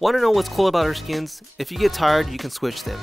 Want to know what's cool about our skins? If you get tired, you can switch them.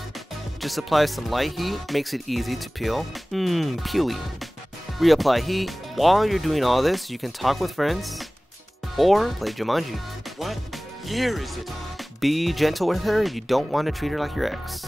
Just apply some light heat, makes it easy to peel. Mmm, peely. Reapply heat. While you're doing all this, you can talk with friends or play Jumanji. What year is it? Be gentle with her, you don't want to treat her like your ex.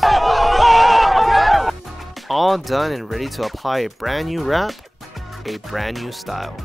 All done and ready to apply a brand new wrap, a brand new style.